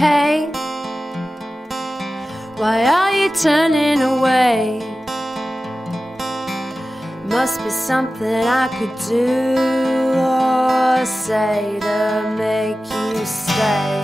Hey, why are you turning away? Must be something I could do or say to make you stay.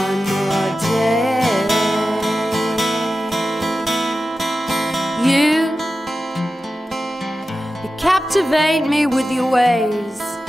One more day. You, you captivate me with your ways.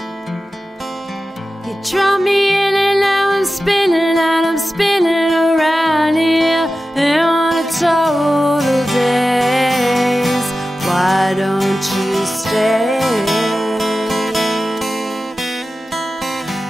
Draw me in and now I'm spinning and I'm spinning around here and on a total daze. Why don't you stay?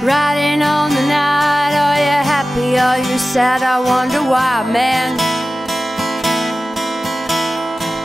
Riding on the night, are you happy? Are you sad? I wonder why, man.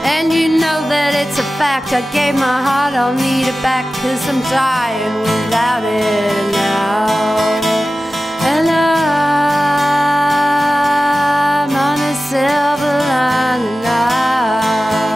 And you know that it's a fact. I gave my heart, I'll need it back. Cause I'm dying without it now. And I'm on a silver line now.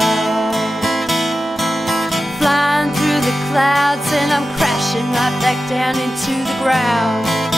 Flying through the clouds, and I'm crashing right back down into the ground.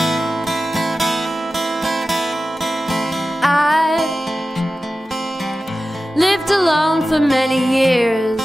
For many years.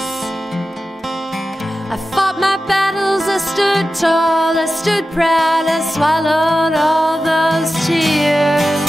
I fought my battles, I stood tall, I stood proud, I swallowed all those tears.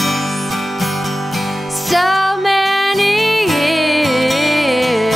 So many years.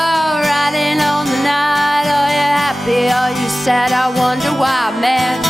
Oh, riding on the night, are you happy, are you sad? I wonder why, man.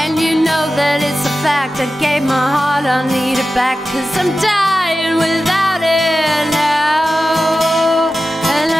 And you know that it's fact. I gave my heart, I need it back. Cause I'm dying without it now. And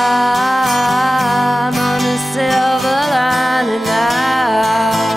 I'm on a silver lining now.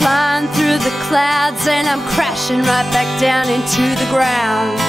Flying through the clouds, and I'm crashing right back down into the ground.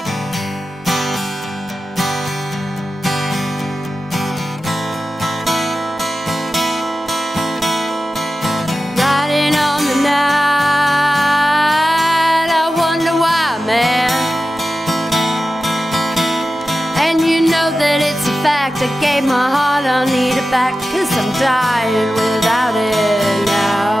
fact I gave my heart, I need it back Cause I'm dying without it now.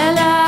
And I'm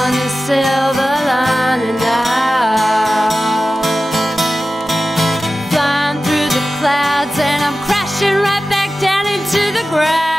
on a silver lining now Flying through the clouds and I'm crashing right back down into the ground.